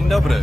Dzień dobry.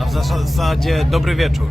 A w zasadzie dobry wieczór.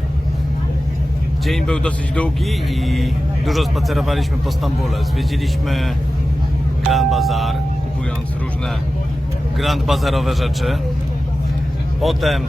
Dzień był dosyć długi i dużo spacerowaliśmy po Stambule. Zwiedziliśmy Grand Bazar, kupując różne Grand Bazarowe rzeczy. Potem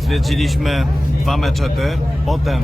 zwiedziliśmy dwa meczety. Potem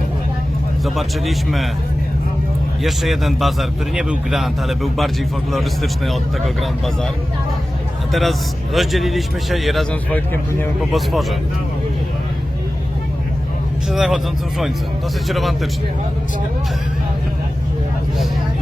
zobaczyliśmy jeszcze jeden bazar, który nie był Grand, ale był bardziej folklorystyczny od tego Grand Bazar. Teraz rozdzieliliśmy się i razem z Wojtkiem płyniemy po Bosforze. Przy zachodzącym słońcem. Dosyć romantycznie.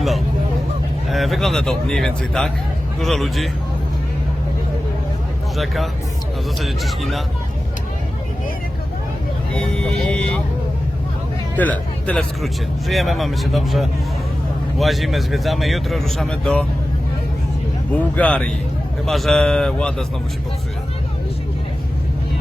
No. E, wygląda to mniej więcej tak. Dużo ludzi. Rzeka, a w zasadzie ciśnina. I tyle. Tyle w skrócie. Żyjemy, mamy się dobrze. Łazimy, zwiedzamy. Jutro ruszamy do Bułgarii. Chyba, że Łada znowu się popsuje.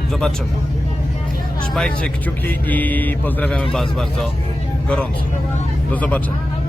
Zobaczymy. Trzymajcie kciuki i pozdrawiamy Was bardzo gorąco. Do zobaczenia.